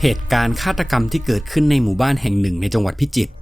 เหตุการณ์ฆาตกรรมที่เกิดขึ้นในหมู่บ้านแห่งหนึ่งในจังหวัดพิจิตร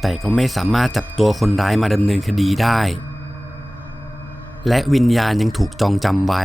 แต่ก็ไม่สามารถจับตัวคนร้ายมาดำเนินคดีได้ และวิญญาณยังถูกจองจำไว้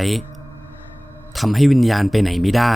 ทำให้วิญญาณไปไหนไม่ได้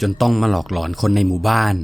จนต้องมาหลอกหลอนคนในหมู่บ้าน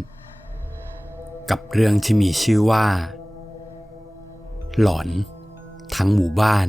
กับเรื่องที่มีชื่อว่า หลอน ทั้งหมู่บ้าน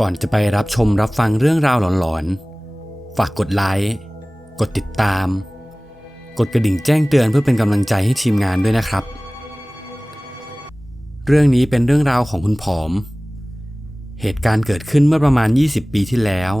ก่อนจะไปรับชมรับฟังเรื่องราวหลอนๆ ฝากกดไลค์ กดติดตาม กดกระดิ่งแจ้งเตือนเพื่อเป็นกำลังใจให้ทีมงานด้วยนะครับ เรื่องนี้เป็นเรื่องราวของคุณผอม เหตุการณ์เกิดขึ้นเมื่อประมาณ 20 ปีที่แล้ว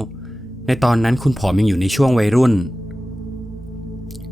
ในตอนนั้นคุณผอมยังอยู่ในช่วงวัยรุ่น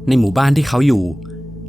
ในหมู่บ้านที่เขาอยู่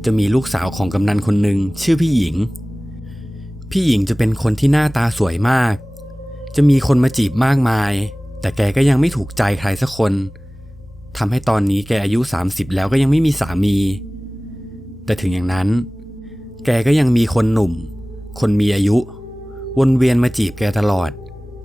จะมีลูกสาวของกำนันคนหนึ่งชื่อพี่หญิง พี่หญิงจะเป็นคนที่หน้าตาสวยมาก จะมีคนมาจีบมากมาย แต่แกก็ยังไม่ถูกใจใครสักคนทำให้ตอนนี้แกอายุ 30 แล้วก็ยังไม่มีสามี แต่ถึงอย่างนั้น แกก็ยังมีคนหนุ่ม คนมีอายุ วนเวียนมาจีบแกตลอด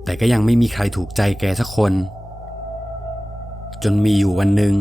แต่ก็ยังไม่มีใครถูกใจแกสักคน จนมีอยู่วันหนึ่ง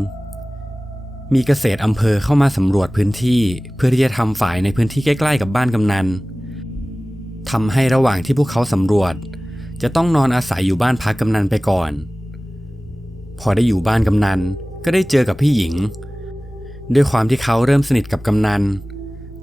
มีเกษตรอำเภอเข้ามาสำรวจพื้นที่ เพื่อที่จะทำฝ่ายในพื้นที่ใกล้ ๆ กับบ้านกำนันทำให้ระหว่างที่พวกเขาสำรวจ จะต้องนอนอาศัยอยู่บ้านพักกำนันไปก่อน พอได้อยู่บ้านกำนันก็ได้เจอกับพี่หญิง ด้วยความที่เขาเริ่มสนิทกับกำนัน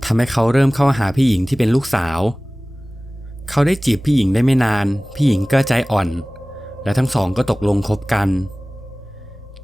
ทำให้เขาเริ่มเข้าหาพี่หญิงที่เป็นลูกสาว เขาได้จีบพี่หญิงได้ไม่นาน พี่หญิงก็ใจอ่อน และทั้งสองก็ตกลงคบกัน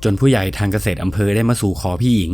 จนผู้ใหญ่ทางเกษตรอำเภอได้มาสู่ขอพี่หญิง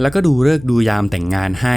แล้วก็ดูเลิกดูยามแต่งงานให้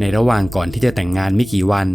ในระหว่างก่อนที่จะแต่งงานไม่กี่วัน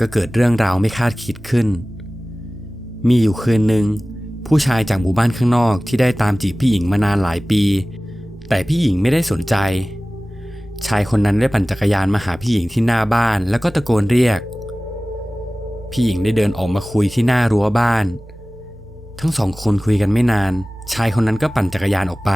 ก็เกิดเรื่องราวไม่คาดคิดขึ้น มีอยู่คืนหนึ่งผู้ชายจากหมู่บ้านข้างนอกที่ได้ตามจีบพี่หญิงมานานหลายปี แต่พี่หญิงไม่ได้สนใจ ชายคนนั้นได้ปั่นจักรยานมาหาพี่หญิงที่หน้าบ้านแล้วก็ตะโกนเรียก พี่หญิงได้เดินออกมาคุยที่หน้ารั้วบ้าน ทั้งสองคนคุยกันไม่นาน ชายคนนั้นก็ปั่นจักรยานออกไป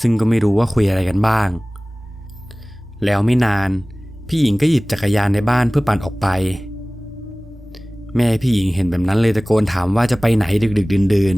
ซึ่งก็ไม่รู้ว่าคุยอะไรกันบ้าง แล้วไม่นาน พี่หญิงก็หยิบจักรยานในบ้านเพื่อปั่นออกไป แม่พี่หญิงเห็นแบบนั้นเลยตะโกนถามว่าจะไปไหนดึกๆดื่น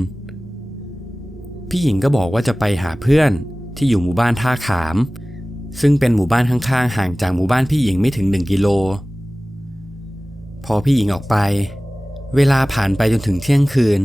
ๆพี่หญิงก็บอกว่าจะไปหาเพื่อนที่อยู่หมู่บ้านท่าขาม ซึ่งเป็นหมู่บ้านข้างๆห่างจากหมู่บ้านพี่หญิงไม่ถึงหนึ่งกิโล พอพี่หญิงออกไป เวลาผ่านไปจนถึงเที่ยงคืน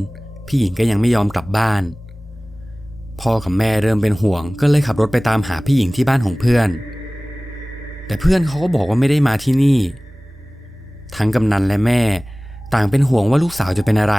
พี่หญิงก็ยังไม่ยอมกลับบ้าน พ่อกับแม่เริ่มเป็นห่วง ก็เลยขับรถไปตามหาพี่หญิงที่บ้านของเพื่อน แต่เพื่อนเขาก็บอกว่าไม่ได้มาที่นี่ ทั้งกำนันและแม่ ต่างเป็นห่วงว่าลูกสาวจะเป็นอะไร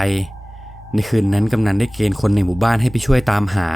ในคืนนั้นกำนันได้เกณฑ์คนในหมู่บ้านให้ไปช่วยตามหา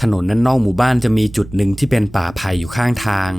ถนนนั้นนอกหมู่บ้านจะมีจุดหนึ่งที่เป็นป่าไผ่อยู่ข้างทาง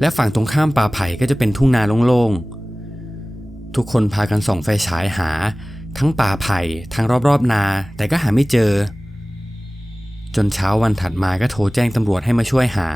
และฝั่งตรงข้ามป่าไผ่ก็จะเป็นทุ่งนาโล่งๆ ทุกคนพากันส่องไฟฉายหา ทั้งป่าไผ่ทั้งรอบๆนา แต่ก็หาไม่เจอ จนเช้าวันถัดมาก็โทรแจ้งตำรวจให้มาช่วยหา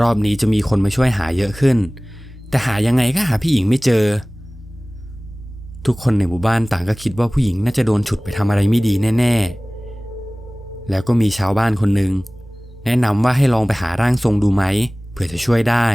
รอบนี้จะมีคนมาช่วยหาเยอะขึ้น แต่หายังไงก็หาพี่หญิงไม่เจอ ทุกคนในหมู่บ้านต่างก็คิดว่าผู้หญิงน่าจะโดนฉุดไปทำอะไรไม่ดีแน่ ๆ แล้วก็มีชาวบ้านคนหนึ่งแนะนำว่าให้ลองไปหาร่างทรงดูไหมเผื่อจะช่วยได้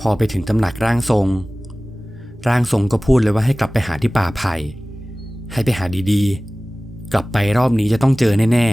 พอไปถึงตำหนักร่างทรง ร่างทรงก็พูดเลยว่าให้กลับไปหาที่ป่าไผ่ ให้ไปหาดีๆ กลับไปรอบนี้จะต้องเจอแน่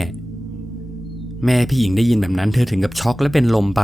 ๆ แม่พี่หญิงได้ยินแบบนั้นเธอถึงกับช็อกและเป็นลมไป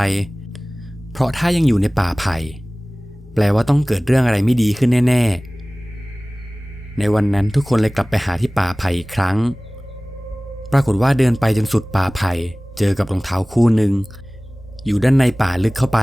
เพราะถ้ายังอยู่ในป่าไผ่ แปลว่าต้องเกิดเรื่องอะไรไม่ดีขึ้นแน่ ๆ ในวันนั้นทุกคนเลยกลับไปหาที่ป่าไผ่อีกครั้ง ปรากฏว่าเดินไปจนสุดป่าไผ่เจอกับรองเท้าคู่หนึ่งอยู่ด้านในป่าลึกเข้าไป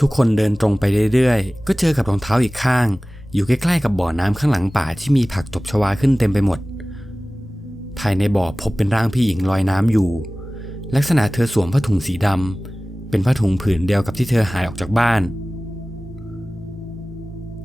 ทุกคนเดินตรงไปเรื่อยๆ ก็เจอกับรองเท้าอีกข้าง อยู่ใกล้ๆกับบ่อน้ำข้างหลังป่าที่มีผักตบชวาขึ้นเต็มไปหมด ภายในบ่อพบเป็นร่างพี่หญิงลอยน้ำอยู่ ลักษณะเธอสวมผ้าถุงสีดำ เป็นผ้าถุงผืนเดียวกับที่เธอหายออกจากบ้าน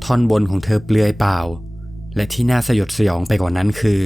ท่อนบนของเธอเปลือยเปล่า และที่น่าสยดสยองไปกว่านั้นคือ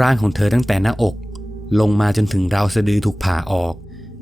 ร่างของเธอตั้งแต่หน้าอก ลงมาจนถึงราวสะดือถูกผ่าออก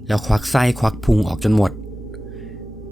แล้วควักไส้ควักพุงออกจนหมด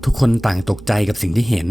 ทุกคนต่างตกใจกับสิ่งที่เห็น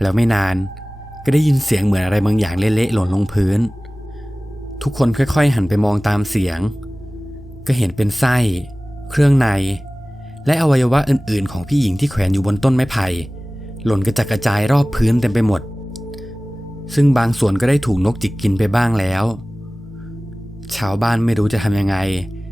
แล้วไม่นานก็ได้ยินเสียงเหมือนอะไรบางอย่างเละๆหล่นลงพื้น ทุกคนค่อยๆ หันไปมองตามเสียง ก็เห็นเป็นไส้ เครื่องใน และอวัยวะอื่นๆ ของพี่หญิงที่แขวนอยู่บนต้นไม้ไผ่หล่นกระจัดกระจายรอบพื้นเต็มไปหมด ซึ่งบางส่วนก็ได้ถูกนกจิกกินไปบ้างแล้ว ชาวบ้านไม่รู้จะทำยังไง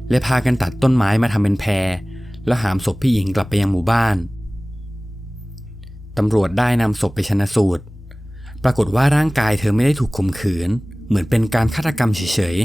เลยพากันตัดต้นไม้มาทำเป็นแพร แล้วหามศพพี่หญิงกลับไปยังหมู่บ้านตำรวจได้นำศพไปชนะสูตร ปรากฏว่าร่างกายเธอไม่ได้ถูกข่มขืน เหมือนเป็นการฆาตกรรมเฉย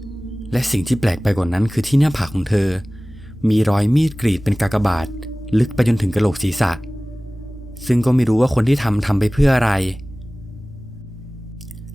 ๆ และสิ่งที่แปลกไปกว่านั้นคือที่หน้าผากของเธอ มีรอยมีดกรีดเป็นกากบาท ลึกไปจนถึงกระโหลกศีรษะ ซึ่งก็ไม่รู้ว่าคนที่ทำทำไปเพื่ออะไร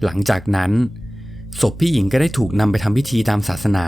หลังจากนั้น ศพพี่หญิงก็ได้ถูกนำไปทำพิธีตามศาสนา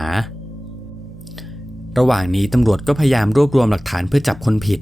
ระหว่างนี้ตำรวจก็พยายามรวบรวมหลักฐานเพื่อจับคนผิด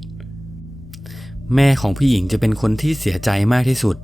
แม่ของพี่หญิงจะเป็นคนที่เสียใจมากที่สุด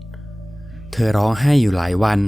เธอร้องไห้อยู่หลายวัน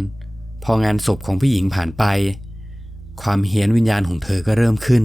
พองานศพของพี่หญิงผ่านไป ความเฮี้ยนวิญญาณของเธอก็เริ่มขึ้น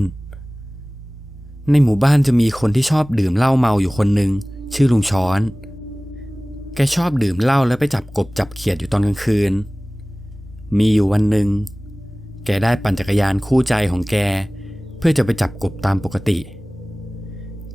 ในหมู่บ้านจะมีคนที่ชอบดื่มเหล้าเมาอยู่คนหนึ่งชื่อลุงช้อน แกชอบดื่มเหล้าแล้วไปจับกบจับเขียดอยู่ตอนกลางคืน มีอยู่วันหนึ่งแกได้ปั่นจักรยานคู่ใจของแก เพื่อจะไปจับกบตามปกติ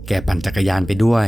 แกปั่นจักรยานไปด้วย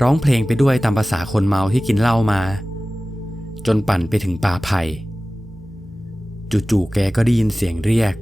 ร้องเพลงไปด้วยตามภาษาคนเมาที่กินเหล้ามา จนปั่นไปถึงป่าไผ่จู่ๆแกก็ได้ยินเสียงเรียก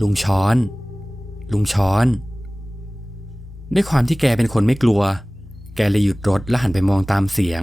ลุงช้อน ลุงช้อน ด้วยความที่แกเป็นคนไม่กลัว แกเลยหยุดรถและหันไปมองตามเสียง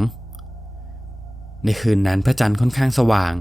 ในคืนนั้นพระจันทร์ค่อนข้างสว่าง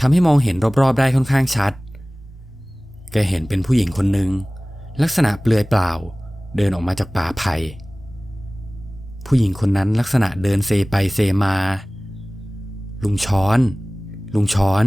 ทำให้มองเห็นรอบๆได้ค่อนข้างชัด แกเห็นเป็นผู้หญิงคนหนึ่งลักษณะเปลือยเปล่า เดินออกมาจากป่าไผ่ผู้หญิงคนนั้นลักษณะเดินเซไปเซมา ลุงช้อน ลุงช้อน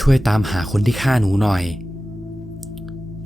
ช่วยตามหาคนที่ฆ่าหนูหน่อย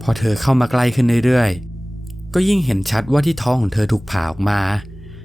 พอเธอเข้ามาใกล้ขึ้นเรื่อยๆ ก็ยิ่งเห็นชัดว่าที่ท้องของเธอถูกผ่าออกมา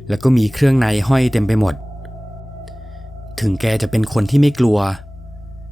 แล้วก็มีเครื่องในห้อยเต็มไปหมด ถึงแกจะเป็นคนที่ไม่กลัว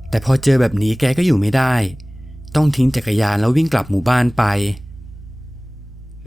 แต่พอเจอแบบนี้แกก็อยู่ไม่ได้ ต้องทิ้งจักรยานแล้ววิ่งกลับหมู่บ้านไป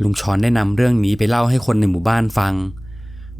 ลุงชอนได้นำเรื่องนี้ไปเล่าให้คนในหมู่บ้านฟัง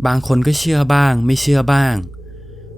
บางคนก็เชื่อบ้าง ไม่เชื่อบ้าง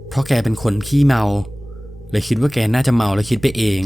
เพราะแกเป็นคนขี้เมา เลยคิดว่าแกน่าจะเมาแล้วคิดไปเอง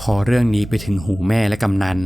พอเรื่องนี้ไปถึงหูแม่และกำนัน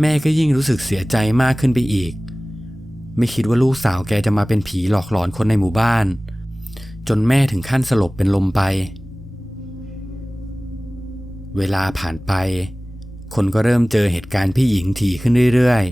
แม่ก็ยิ่งรู้สึกเสียใจมากขึ้นไปอีก ไม่คิดว่าลูกสาวแกจะมาเป็นผีหลอกหลอนคนในหมู่บ้าน จนแม่ถึงขั้นสลบเป็นลมไป เวลาผ่านไป คนก็เริ่มเจอเหตุการณ์พี่หญิงถี่ขึ้นเรื่อย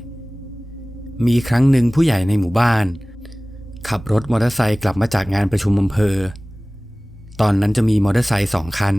ๆ มีครั้งหนึ่งผู้ใหญ่ในหมู่บ้าน ขับรถมอเตอร์ไซค์กลับมาจากงานประชุมอำเภอ ตอนนั้นจะมีมอเตอร์ไซค์สองคัน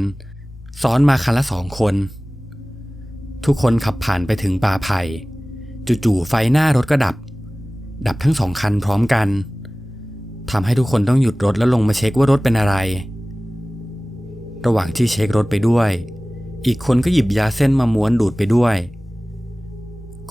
ซ้อนมาคันละสองคน ทุกคนขับผ่านไปถึงป่าไผ่จู่ๆไฟหน้ารถก็ดับ ดับทั้งสองคันพร้อมกันทำให้ทุกคนต้องหยุดรถแล้วลงมาเช็คว่ารถเป็นอะไร ระหว่างที่เช็ครถไปด้วย อีกคนก็หยิบยาเส้นมาม้วนดูดไปด้วย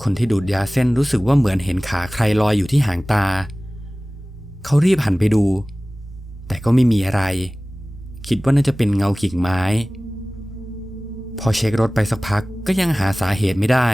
คนที่ดูดยาเส้นรู้สึกว่าเหมือนเห็นขาใครลอยอยู่ที่หางตา เขารีบหันไปดู แต่ก็ไม่มีอะไร คิดว่าน่าจะเป็นเงากิ่งไม้ พอเช็ครถไปสักพักก็ยังหาสาเหตุไม่ได้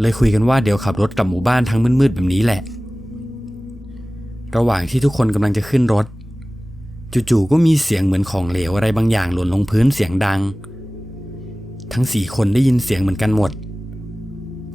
เลยคุยกันว่าเดี๋ยวขับรถกลับหมู่บ้านทั้งมืดๆแบบนี้แหละ ระหว่างที่ทุกคนกำลังจะขึ้นรถ จู่ๆก็มีเสียงเหมือนของเหลวอะไรบางอย่างหล่นลงพื้นเสียงดัง ทั้งสี่คนได้ยินเสียงเหมือนกันหมด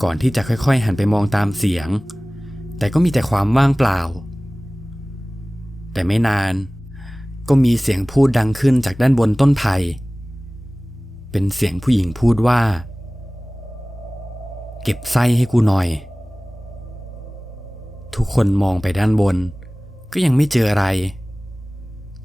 ก่อนที่จะค่อยๆ หันไปมองตามเสียง แต่ก็มีแต่ความว่างเปล่า แต่ไม่นานก็มีเสียงพูดดังขึ้นจากด้านบนต้นไผ่ เป็นเสียงผู้หญิงพูดว่า เก็บไส้ให้กูหน่อย ทุกคนมองไปด้านบน ก็ยังไม่เจออะไร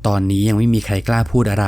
ตอนนี้ยังไม่มีใครกล้าพูดอะไร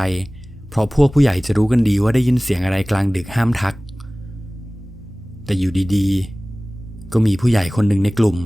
เพราะพวกผู้ใหญ่จะรู้กันดีว่าได้ยินเสียงอะไรกลางดึกห้ามทัก แต่อยู่ดีๆ ก็มีผู้ใหญ่คนหนึ่งในกลุ่ม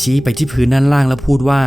ชี้ไปที่พื้นด้านล่างแล้วพูดว่า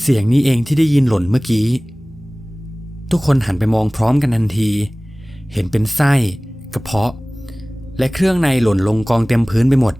เสียงนี้เองที่ได้ยินหล่นเมื่อกี้ทุกคนหันไปมองพร้อมกันทันที เห็นเป็นไส้ กระเพาะ และเครื่องในหล่นลงกองเต็มพื้นไปหมด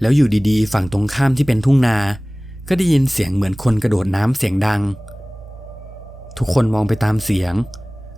แล้วอยู่ดีๆ ฝั่งตรงข้ามที่เป็นทุ่งนา ก็ได้ยินเสียงเหมือนคนกระโดดน้ำเสียงดัง ทุกคนมองไปตามเสียง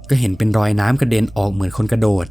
ก็เห็นเป็นรอยน้ำกระเด็นออกเหมือนคนกระโดด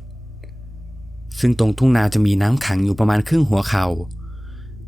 ซึ่งตรงทุ่งนาจะมีน้ำขังอยู่ประมาณครึ่งหัวเขา่า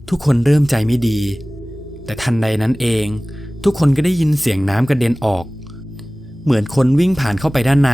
ทุกคนเริ่มใจไม่ดี แต่ทันใดนั้นเอง ทุกคนก็ได้ยินเสียงน้ำกระเด็นออกเหมือนคนวิ่งผ่านเข้าไปด้านใน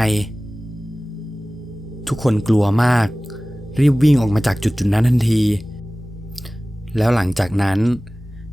ทุกคนกลัวมาก รีบวิ่งออกมาจากจุดจุดนั้นทันที แล้วหลังจากนั้น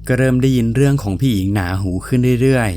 ก็เริ่มได้ยินเรื่องของพี่หญิงหนาหูขึ้นเรื่อย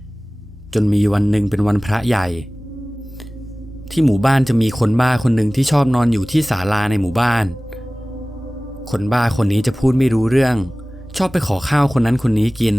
ๆ จนมีวันหนึ่งเป็นวันพระใหญ่ ที่หมู่บ้านจะมีคนบ้าคนหนึ่งที่ชอบนอนอยู่ที่ศาลาในหมู่บ้าน คนบ้าคนนี้จะพูดไม่รู้เรื่อง ชอบไปขอข้าวคนนั้นคนนี้กิน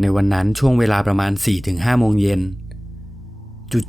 ในวันนั้นช่วงเวลาประมาณ4-5โมงเย็น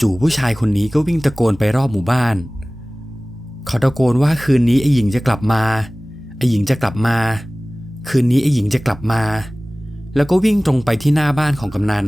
จู่ๆผู้ชายคนนี้ก็วิ่งตะโกนไปรอบหมู่บ้าน เขาตะโกนว่าคืนนี้ไอ้หญิงจะกลับมา ไอ้หญิงจะกลับมา คืนนี้ไอ้หญิงจะกลับมา แล้วก็วิ่งตรงไปที่หน้าบ้านของกำนัน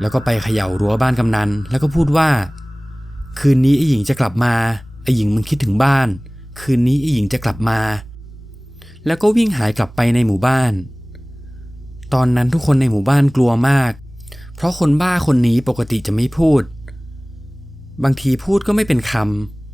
แล้วก็ไปเขย่ารั้วบ้านกำนัน แล้วก็พูดว่า คืนนี้ไอ้หญิงจะกลับมา ไอ้หญิงมันคิดถึงบ้าน คืนนี้ไอ้หญิงจะกลับมา แล้วก็วิ่งหายกลับไปในหมู่บ้าน ตอนนั้นทุกคนในหมู่บ้านกลัวมาก เพราะคนบ้าคนนี้ปกติจะไม่พูด บางทีพูดก็ไม่เป็นค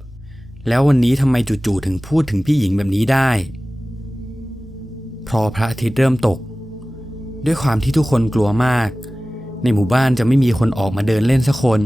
ำ แล้ววันนี้ทำไมจู่ๆถึงพูดถึงพี่หญิงแบบนี้ได้ พอพระอาทิตย์เริ่มตก ด้วยความที่ทุกคนกลัวมาก ในหมู่บ้านจะไม่มีคนออกมาเดินเล่นสักคน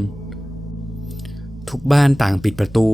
ทุกบ้านต่างปิดประตู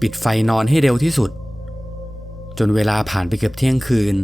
ปิดไฟนอนให้เร็วที่สุด จนเวลาผ่านไปเกือบเที่ยงคืน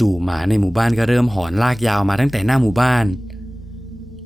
จู่ๆหมาในหมู่บ้านก็เริ่มหอนลากยาวมาตั้งแต่หน้าหมู่บ้าน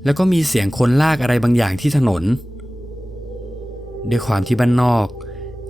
แล้วก็มีเสียงคนลากอะไรบางอย่างที่ถนน ด้วยความที่บ้านนอก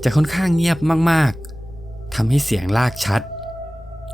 จะค่อนข้างเงียบมากๆทำให้เสียงลากชัด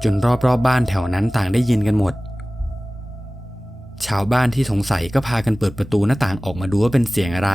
จนรอบๆบบ้านแถวนั้นต่างได้ยินกันหมด ชาวบ้านที่สงสัยก็พากันเปิดประตูหน้าต่างออกมาดูว่าเป็นเสียงอะไร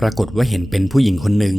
ปรากฏว่าเห็นเป็นผู้หญิงคนหนึ่ง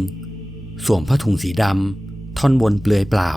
สวมผ้าถุงสีดำท่อนบนเปลือยเปล่า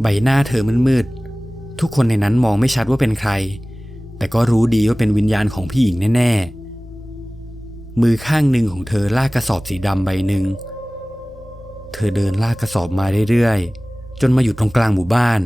ใบหน้าเธอมืดๆทุกคนในนั้นมองไม่ชัดว่าเป็นใคร แต่ก็รู้ดีว่าเป็นวิญญาณของพี่หญิงแน่ๆ มือข้างหนึ่งของเธอลากกระสอบสีดำใบหนึ่ง เธอเดินลากกระสอบมาเรื่อยๆ จนมาหยุดตรงกลางหมู่บ้าน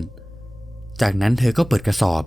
จากนั้นเธอก็เปิดกระสอบ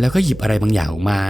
แล้วก็หยิบอะไรบางอย่างออกมา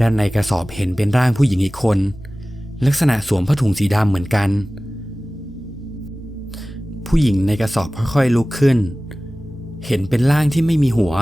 ด้านในกระสอบเห็นเป็นร่างผู้หญิงอีกคน ลักษณะสวมผ้าถุงสีดำเหมือนกัน ผู้หญิงในกระสอบค่อยๆลุกขึ้น เห็นเป็นร่างที่ไม่มีหัว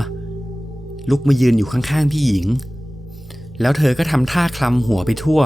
ลุกมายืนอยู่ข้างๆพี่หญิง แล้วเธอก็ทำท่าคลำหัวไปทั่ว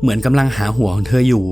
เหมือนกำลังหาหัวของเธออยู่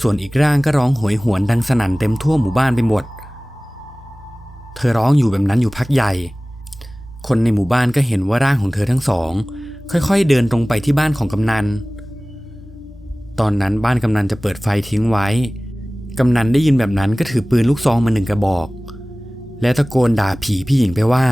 ส่วนอีกร่างก็ร้องโหยหวนดังสนั่นเต็มทั่วหมู่บ้านไปหมด เธอร้องอยู่แบบนั้นอยู่พักใหญ่ คนในหมู่บ้านก็เห็นว่าร่างของเธอทั้งสอง ค่อยๆ เดินตรงไปที่บ้านของกำนัน ตอนนั้นบ้านกำนันจะเปิดไฟทิ้งไว้กำนันได้ยินแบบนั้นก็ถือปืนลูกซองมาหนึ่งกระบอก และตะโกนด่าผีพี่หญิงไปว่า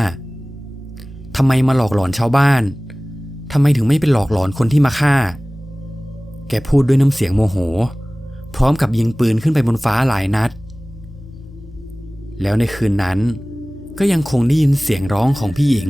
ทำไมมาหลอกหลอนชาวบ้านทำไมถึงไม่เป็นหลอกหลอนคนที่มาฆ่า แกพูดด้วยน้ำเสียงโมโห พร้อมกับยิงปืนขึ้นไปบนฟ้าหลายนัด แล้วในคืนนั้น ก็ยังคงได้ยินเสียงร้องของพี่หญิง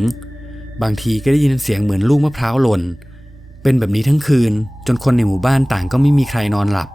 บางทีก็ได้ยินเสียงเหมือนลูกมะพร้าวหล่น เป็นแบบนี้ทั้งคืนจนคนในหมู่บ้านต่างก็ไม่มีใครนอนหลับ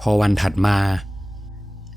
พอวันถัดมา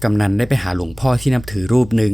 กำนันได้ไปหาหลวงพ่อที่นับถือรูปหนึ่ง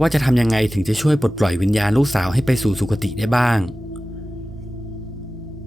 ว่าจะทำยังไงถึงจะช่วยปลดปล่อยวิญญาณลูกสาวให้ไปสู่สุคติได้บ้าง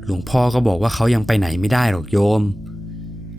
หลวงพ่อก็บอกว่าเขายังไปไหนไม่ได้หรอกโยม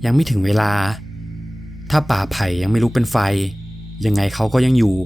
ยังไม่ถึงเวลา ถ้าป่าไผ่ยังไม่ลุกเป็นไฟ ยังไงเขาก็ยังอยู่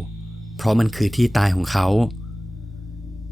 เพราะมันคือที่ตายของเขา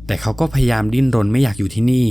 แต่เขาก็พยายามดิ้นรนไม่อยากอยู่ที่นี่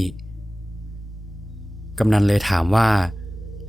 กำนันเลยถามว่า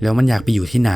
แล้วมันอยากไปอยู่ที่ไหน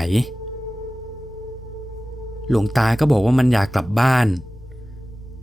หลวงตาก็บอกว่ามันอยากกลับบ้าน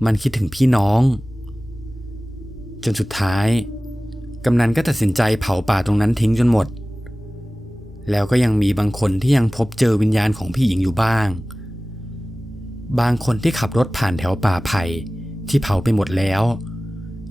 มันคิดถึงพี่น้อง จนสุดท้าย กำนันก็ตัดสินใจเผาป่าตรงนั้นทิ้งจนหมด แล้วก็ยังมีบางคนที่ยังพบเจอวิญญาณของพี่หญิงอยู่บ้าง บางคนที่ขับรถผ่านแถวป่าไผ่ที่เผาไปหมดแล้ว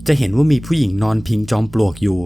จะเห็นว่ามีผู้หญิงนอนพิงจอมปลวกอยู่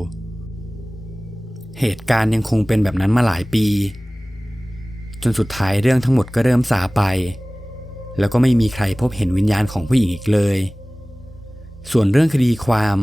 เหตุการณ์ยังคงเป็นแบบนั้นมาหลายปีจนสุดท้ายเรื่องทั้งหมดก็เริ่มสาไป แล้วก็ไม่มีใครพบเห็นวิญญาณของผู้หญิงอีกเลย ส่วนเรื่องคดีความ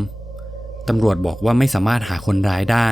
ตำรวจบอกว่าไม่สามารถหาคนร้ายได้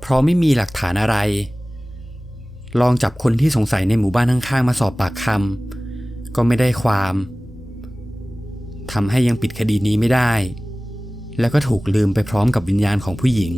เพราะไม่มีหลักฐานอะไร ลองจับคนที่สงสัยในหมู่บ้านข้างๆมาสอบปากคำก็ไม่ได้ความทำให้ยังปิดคดีนี้ไม่ได้ แล้วก็ถูกลืมไปพร้อมกับวิญญาณของผู้หญิง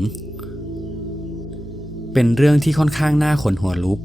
เป็นเรื่องที่ค่อนข้างน่าขนหัวลุก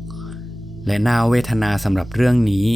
และน่าเวทนาสำหรับเรื่องนี้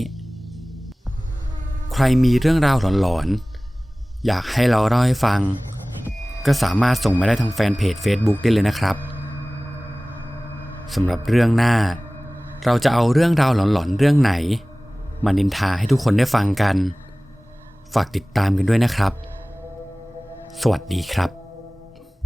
ใครมีเรื่องราวหลอนๆ อยากให้เราเล่าให้ฟัง ก็สามารถส่งมาได้ทางแฟนเพจ Facebook ได้เลยนะครับสำหรับเรื่องหน้า เราจะเอาเรื่องราวหลอนๆ เรื่องไหน มานินทาให้ทุกคนได้ฟังกัน ฝากติดตามกันด้วยนะครับ สวัสดีครับ